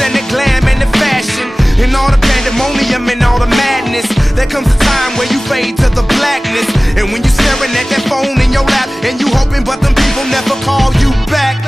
and the glam and the fashion, and all the pandemonium and all the madness, there comes a time where you fade to the blackness. And when you're staring at that phone in your lap, and you hoping, but them people never call you back.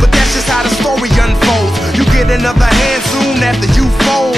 But that's just how the story unfolds. You get another hand soon after you fold.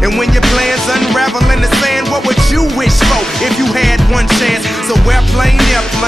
And when your plans unravel in the sand, what would you wish for if you had one chance? So airplane, airplane,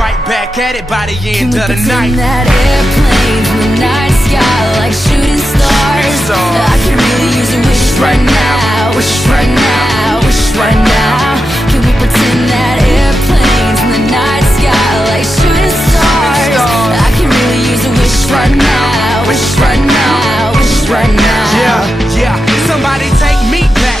right back at it by the end Can of the night. that airplanes in the night sky like shooting stars? stars. I could really use a wish right now, wish right now, wish right now. Can we pretend that airplanes in the night sky like shooting stars? I could really use a wish right now, wish right now, wish right now. Yeah, yeah. Somebody take me back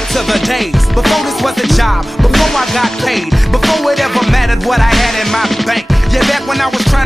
to the days before this was a job, before I got paid, before it ever mattered what I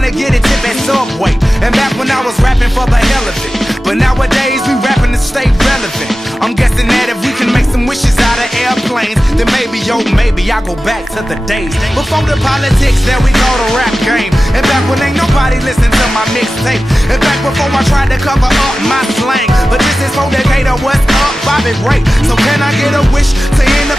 trying to get a tip at Subway, and back when I was rapping for the hell of it. But nowadays we rapping to stay relevant. I'm guessing that if we can make some wishes out of airplanes, then maybe, yo, maybe I go back to the days before the politics that we call the rap game, and back when ain't nobody listen to my mixtape, and back before I tried to cover up my slang. But this is for Decatur, what's up, Bobby Ray? So can I get a wish to end the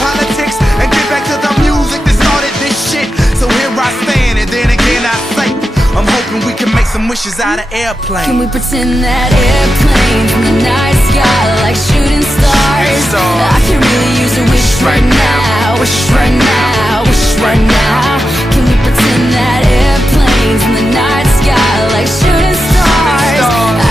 politics and get back to the music wishes out of airplanes. Can we pretend that airplane in the night sky like shooting stars? stars.